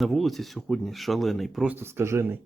На вулиці сьогодні шалений, просто скажений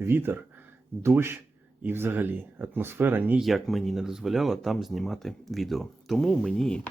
вітер, дощ і взагалі атмосфера ніяк мені не дозволяла там знімати відео. Тому мені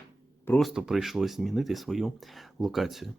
просто прийшлось змінити свою локацію.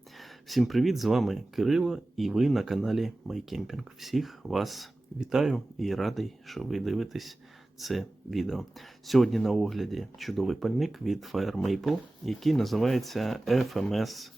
Всім привіт! З вами Кирило і ви на каналі MyCamping. Всіх вас вітаю і радий, що ви дивитесь це відео. Сьогодні на огляді чудовий пальник від Fire Maple, який називається FMS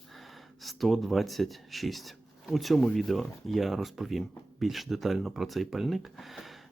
126. У цьому відео я розповім більш детально про цей пальник,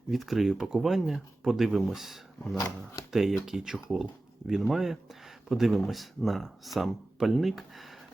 відкрию пакування, подивимось на те, який чохол він має, подивимось на сам пальник,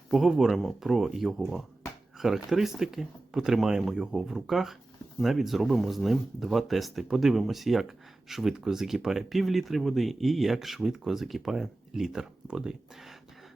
поговоримо про його характеристики, потримаємо його в руках, навіть зробимо з ним два тести. Подивимось, як швидко закипає пів літри води і як швидко закипає літр води.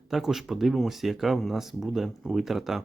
Також подивимося, яка в нас буде витрата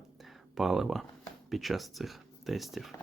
палива під час цих тестів.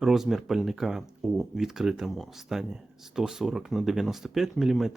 Розмір пальника у відкритому стані 140 на 95 мм,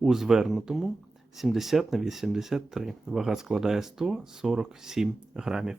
у звернутому 70 на 83 Вага складає 147 грамів,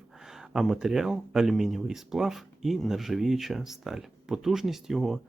а матеріал алюмінієвий сплав і нержавіюча сталь. Потужність його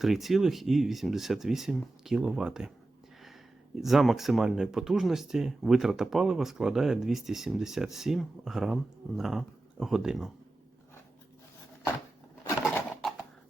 3,88 кВт. За максимальної потужності витрата палива складає 277 грам на годину.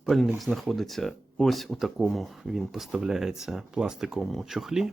Пальник знаходиться ось у такому він поставляється пластиковому чохлі.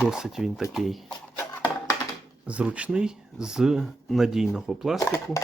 Досить він такий зручний з надійного пластику,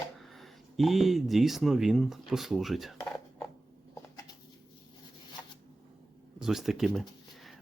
і дійсно він послужить. З ось такими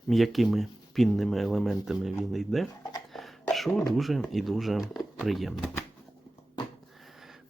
м'якими пінними елементами він йде, що дуже і дуже приємно.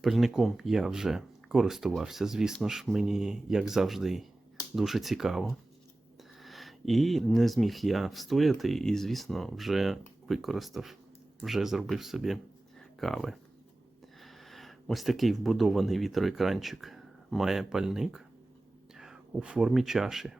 Пальником я вже користувався, звісно ж, мені, як завжди, дуже цікаво. І не зміг я встояти, і, звісно, вже використав, вже зробив собі кави. Ось такий вбудований вітроекранчик має пальник у формі чаші.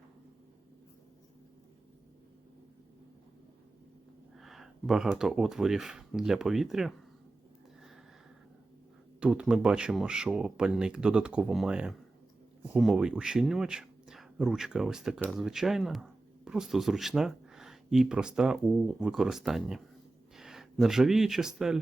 Багато отворів для повітря. Тут ми бачимо, що пальник додатково має гумовий ущільнювач. Ручка ось така звичайна, просто зручна і проста у використанні. Нержавіюча сталь,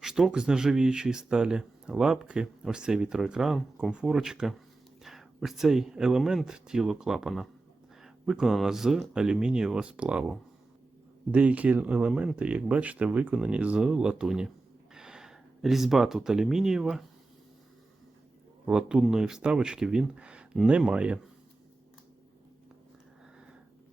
шток з нержавіючої сталі, лапки, ось цей вітроекран, комфорочка. Ось цей елемент тіло клапана виконано з алюмінієвого сплаву. Деякі елементи, як бачите, виконані з латуні. Різьба тут алюмінієва, латунної вставочки він не має.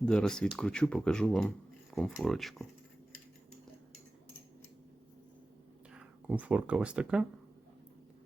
Зараз відкручу, покажу вам комфорочку. Комфорка ось така.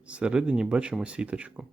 Всередині бачимо сіточку.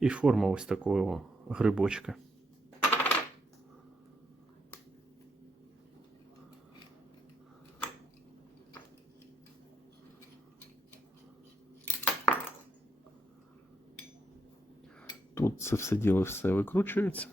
І форма ось такого грибочка. Тут це все діло все викручується.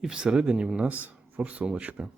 І всередині в нас форсуночка.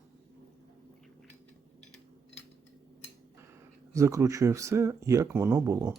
Закручує все, як воно було.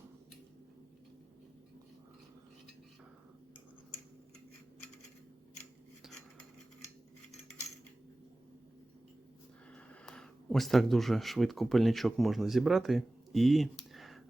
Ось так дуже швидко пальничок можна зібрати і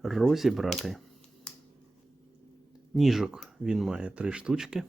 розібрати. Ніжок він має три штучки.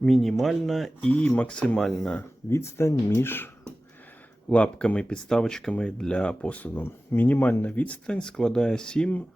Мінімальна і максимальна відстань між лапками підставочками для посуду. Мінімальна відстань складає 7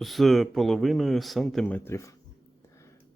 з половиною сантиметрів,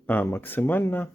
а максимальна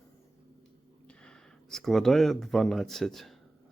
складає 12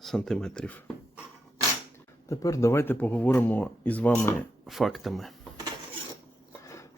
сантиметрів. Тепер давайте поговоримо із вами фактами.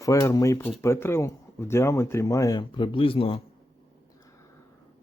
Fire Maple Petrel в діаметрі має приблизно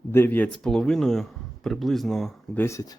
9,5, приблизно 10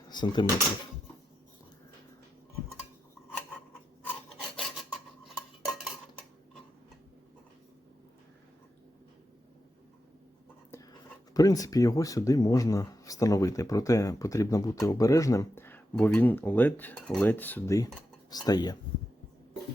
сантиметрів. принципі, його сюди можна встановити, проте потрібно бути обережним, бо він ледь-ледь сюди встає.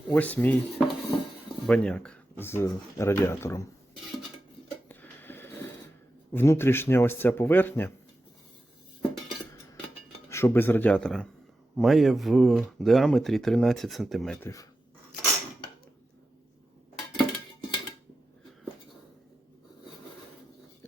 Ось мій баняк з радіатором. Внутрішня ось ця поверхня, що без радіатора, має в діаметрі 13 см.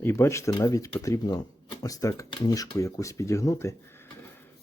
І бачите, навіть потрібно ось так ніжку якусь підігнути,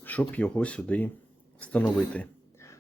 щоб його сюди встановити.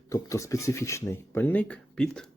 Тобто специфічний пальник під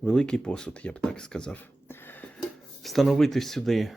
великий посуд, я б так сказав. Встановити сюди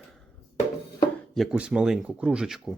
якусь маленьку кружечку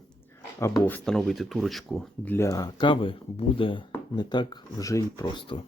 або встановити турочку для кави буде не так вже і просто.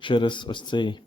Через ось цей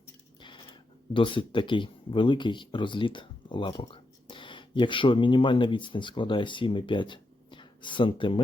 досить такий великий розліт лапок. Якщо мінімальна відстань складає 7,5 см,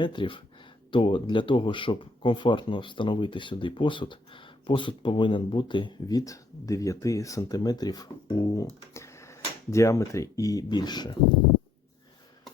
то для того, щоб комфортно встановити сюди посуд, посуд повинен бути від 9 см у діаметрі і більше.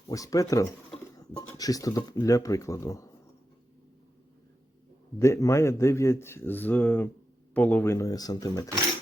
Ось Петро, чисто для прикладу, має 9 з половиною сантиметрів.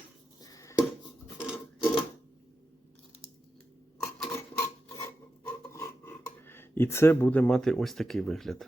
І це буде мати ось такий вигляд.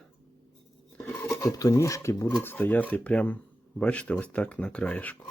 Тобто ніжки будуть стояти прям, бачите, ось так на краєшку.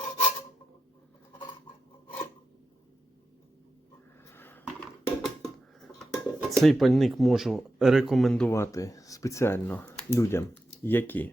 Цей пальник можу рекомендувати спеціально людям, які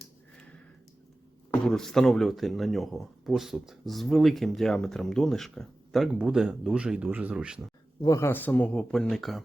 будуть встановлювати на нього посуд з великим діаметром донишка. Так буде дуже і дуже зручно. Вага самого пальника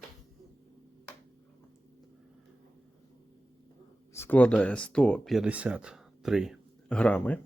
складає 153 грами.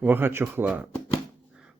Вага чохла.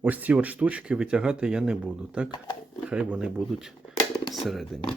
Ось ці от штучки витягати я не буду, так? Хай вони будуть всередині.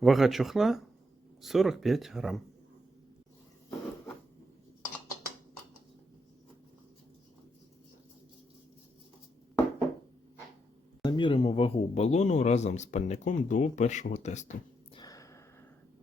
Вага чохла 45 грам. Наміримо вагу балону разом з пальником до першого тесту.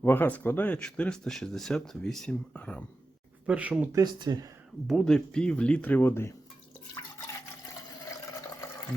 Вага складає 468 грам. В першому тесті буде пів літри води.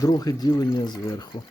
Друге ділення зверху.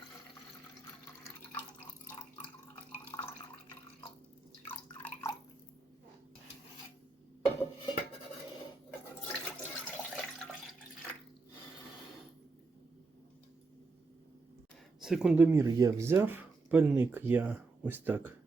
Секундомір я взяв, пальник я ось так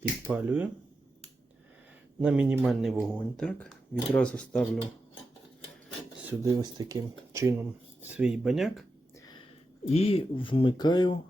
підпалюю на мінімальний вогонь. Так. Відразу ставлю сюди ось таким чином свій баняк і вмикаю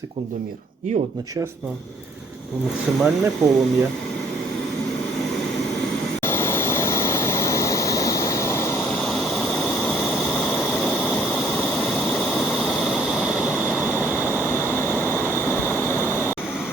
секундомір. І одночасно максимальне полум'я.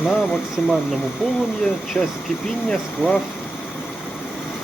На максимальному полум'я час кипіння склав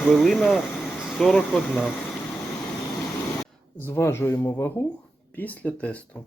хвилина 41. Зважуємо вагу після тесту.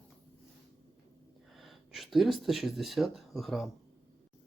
460 грам.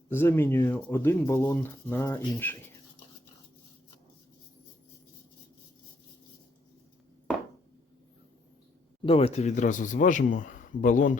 Замінюю один балон на інший. Давайте відразу зважимо балон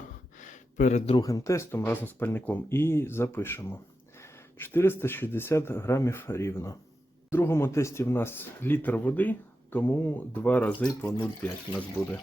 перед другим тестом разом з пальником і запишемо. 460 грамів рівно. В другому тесті в нас літр води, тому два рази по 0,5 у нас буде.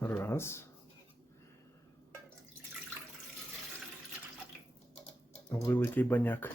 Раз. Великий баняк.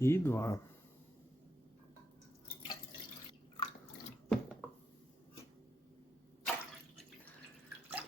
І два.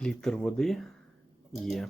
Літр води є.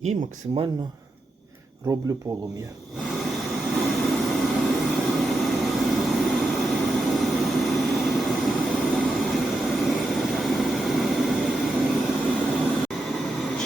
І максимально роблю полум'я.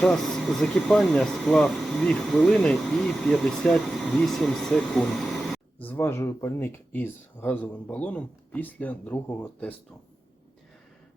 Час закипання склав 2 хвилини і 58 секунд. Зважую пальник із газовим балоном після другого тесту.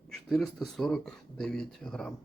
449 грам.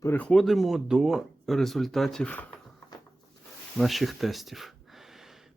Переходимо до результатів наших тестів.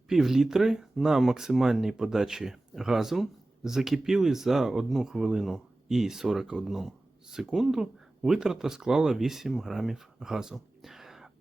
Пів літри на максимальній подачі газу закипіли за 1 хвилину і 41 секунду. Витрата склала 8 грамів газу.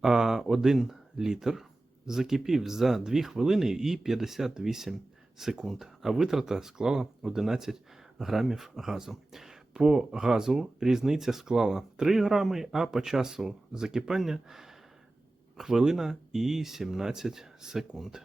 А 1 літр закипів за 2 хвилини і 58 секунд. А витрата склала 11 грамів газу. По газу різниця склала 3 грами, а по часу закипання хвилина і 17 секунд.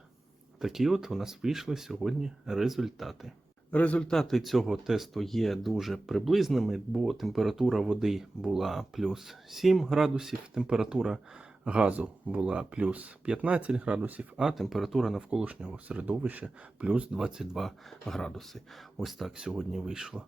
Такі от у нас вийшли сьогодні результати. Результати цього тесту є дуже приблизними, бо температура води була плюс 7 градусів, температура газу була плюс 15 градусів, а температура навколишнього середовища плюс 22 градуси. Ось так сьогодні вийшло.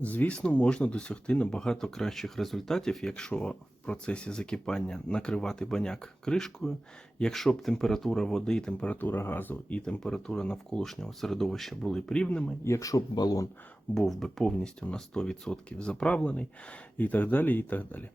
Звісно, можна досягти набагато кращих результатів, якщо процесі закипання накривати баняк кришкою, якщо б температура води, температура газу і температура навколишнього середовища були б рівними, якщо б балон був би повністю на 100% заправлений і так далі. і так далі.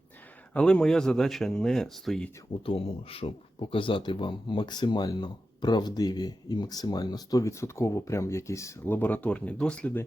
Але моя задача не стоїть у тому, щоб показати вам максимально правдиві і максимально 100% прям якісь лабораторні досліди.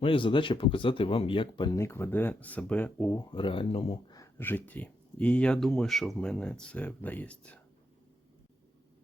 Моя задача показати вам, як пальник веде себе у реальному житті. І я думаю, що в мене це вдається.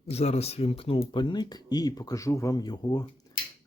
Зараз вімкну пальник і покажу вам його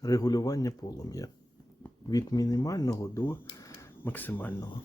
регулювання полум'я від мінімального до максимального.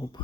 Оп.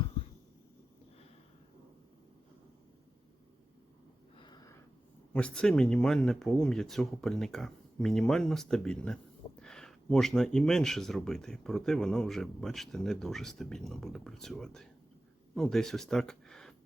Ось це мінімальне полум'я цього пальника. Мінімально стабільне. Можна і менше зробити, проте воно вже, бачите, не дуже стабільно буде працювати. Ну, десь ось так,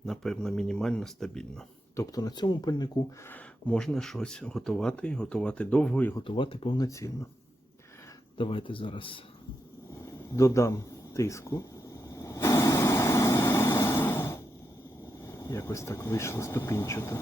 напевно, мінімально стабільно. Тобто на цьому пальнику можна щось готувати, готувати довго і готувати повноцінно. Давайте зараз додам тиску. Якось так вийшло ступінчато.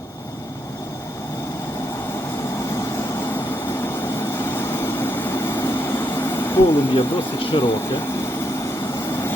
Полум'я досить широке.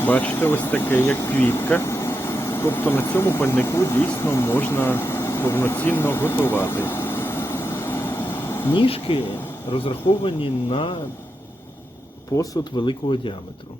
Бачите, ось таке, як квітка. Тобто на цьому пальнику дійсно можна повноцінно готувати. Ніжки розраховані на посуд великого діаметру.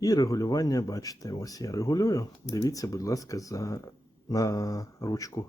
І регулювання, бачите, ось я регулюю. Дивіться, будь ласка, за, на ручку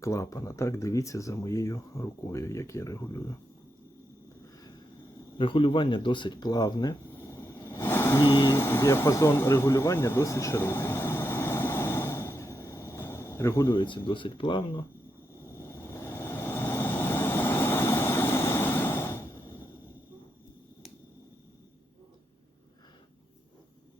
клапана. Так, дивіться за моєю рукою, як я регулюю. Регулювання досить плавне і діапазон регулювання досить широкий. Регулюється досить плавно.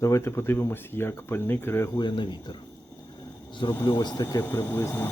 Давайте подивимось, як пальник реагує на вітер. Зроблю ось таке приблизно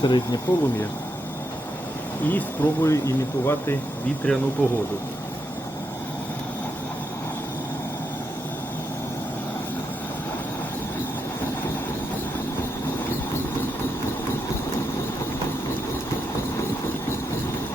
середнє полум'я і спробую імітувати вітряну погоду.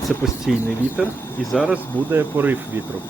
Це постійний вітер і зараз буде порив вітру.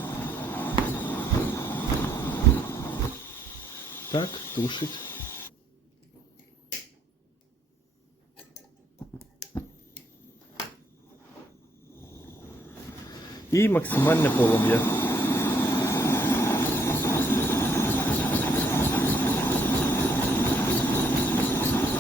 Так, тушить. І максимальне полум'я.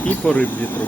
І порив вітру.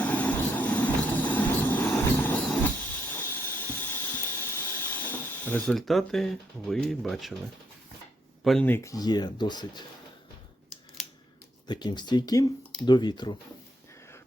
Результати ви бачили. Пальник є досить таким стійким до вітру.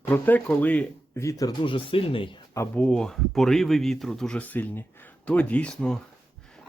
Проте, коли вітер дуже сильний або пориви вітру дуже сильні, то дійсно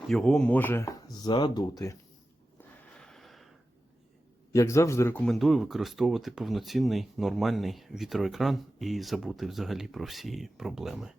його може задути. Як завжди, рекомендую використовувати повноцінний нормальний вітроекран і забути взагалі про всі проблеми.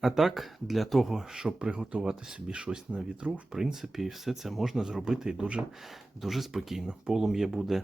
А так, для того, щоб приготувати собі щось на вітру, в принципі, все це можна зробити дуже, дуже спокійно. Полум'я буде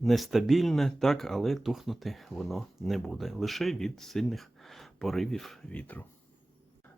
нестабільне, так, але тухнути воно не буде. Лише від сильних поривів вітру.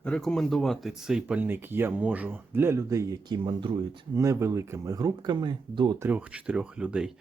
Рекомендувати цей пальник я можу для людей, які мандрують невеликими групками до 3-4 людей.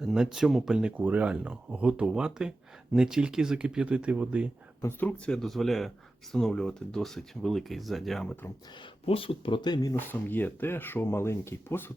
На цьому пальнику реально готувати, не тільки закип'ятити води. Конструкція дозволяє встановлювати досить великий за діаметром посуд, проте мінусом є те, що маленький посуд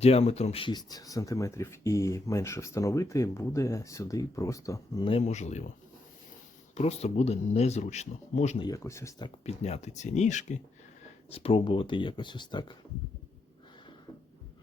діаметром 6 см і менше встановити буде сюди просто неможливо. Просто буде незручно. Можна якось ось так підняти ці ніжки, спробувати якось ось так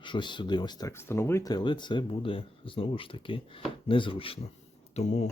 щось сюди ось так встановити, але це буде знову ж таки незручно. Тому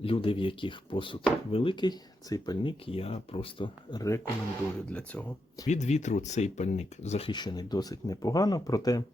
люди, в яких посуд великий, цей пальник я просто рекомендую для цього. Від вітру цей пальник захищений досить непогано, проте,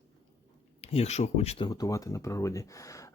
якщо хочете готувати на природі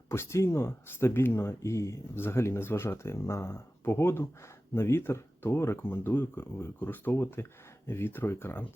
постійно, стабільно і взагалі не зважати на погоду, на вітер, то рекомендую використовувати вітроекран.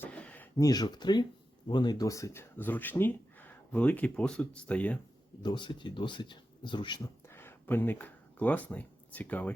Ніжок 3, вони досить зручні, великий посуд стає досить і досить зручно. Пальник класний, цікавий.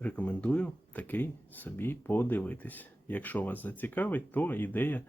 Рекомендую такий собі подивитись. Якщо вас зацікавить, то ідея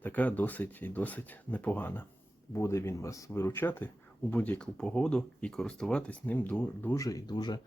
така досить і досить непогана. Буде він вас виручати у будь-яку погоду і користуватись ним дуже і дуже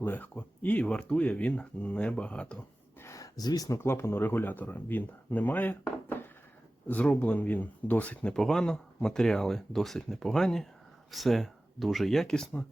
легко. І вартує він небагато. Звісно, клапану регулятора він не має. Зроблений він досить непогано, матеріали досить непогані, все дуже якісно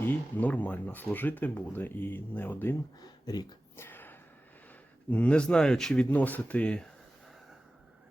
і нормально служити буде і не один рік. Не знаю, чи відносити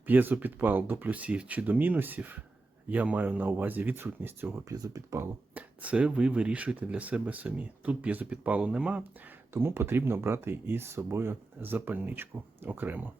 п'єзопідпал до плюсів чи до мінусів. Я маю на увазі відсутність цього п'єзопідпалу. Це ви вирішуєте для себе самі. Тут п'єзопідпалу нема, тому потрібно брати із собою запальничку окремо.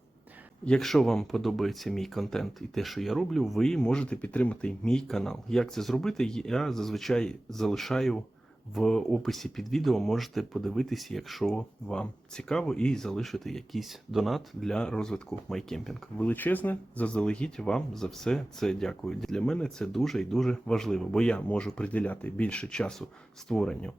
Якщо вам подобається мій контент і те, що я роблю, ви можете підтримати мій канал. Як це зробити, я зазвичай залишаю в описі під відео. Можете подивитися, якщо вам цікаво, і залишити якийсь донат для розвитку MyCamping. Величезне, заздалегідь вам за все це дякую. Для мене це дуже і дуже важливо, бо я можу приділяти більше часу створенню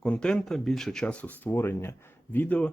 контента, більше часу створення відео.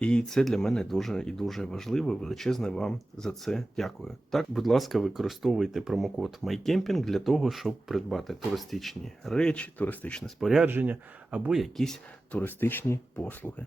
І це для мене дуже і дуже важливо. Величезне вам за це дякую. Так, будь ласка, використовуйте промокод MyCamping для того, щоб придбати туристичні речі, туристичне спорядження або якісь туристичні послуги.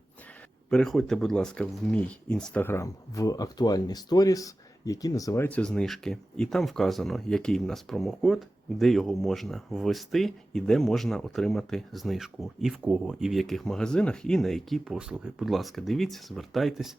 Переходьте, будь ласка, в мій інстаграм в актуальні сторіс, які називаються знижки. І там вказано, який в нас промокод, де його можна ввести і де можна отримати знижку, і в кого, і в яких магазинах, і на які послуги. Будь ласка, дивіться, звертайтесь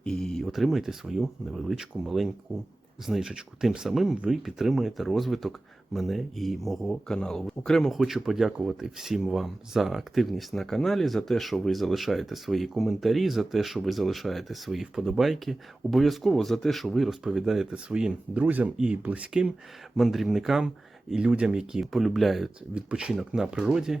і отримайте свою невеличку маленьку знижечку. Тим самим ви підтримуєте розвиток мене і мого каналу. Окремо хочу подякувати всім вам за активність на каналі, за те, що ви залишаєте свої коментарі, за те, що ви залишаєте свої вподобайки. Обов'язково за те, що ви розповідаєте своїм друзям і близьким мандрівникам і людям, які полюбляють відпочинок на природі,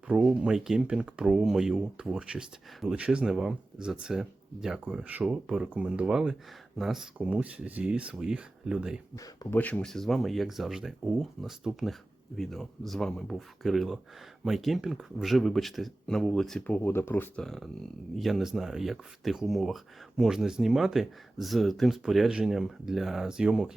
про майкемпінг, про мою творчість. Величезне вам за це дякую, що порекомендували нас комусь зі своїх людей. Побачимося з вами, як завжди, у наступних відео. З вами був Кирило Майкемпінг. Вже, вибачте, на вулиці погода просто я не знаю, як в тих умовах можна знімати з тим спорядженням для зйомок,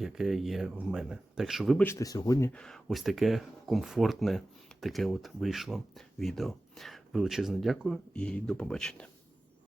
яке є в мене. Так що, вибачте, сьогодні ось таке комфортне, таке от вийшло відео. Величезне дякую і до побачення.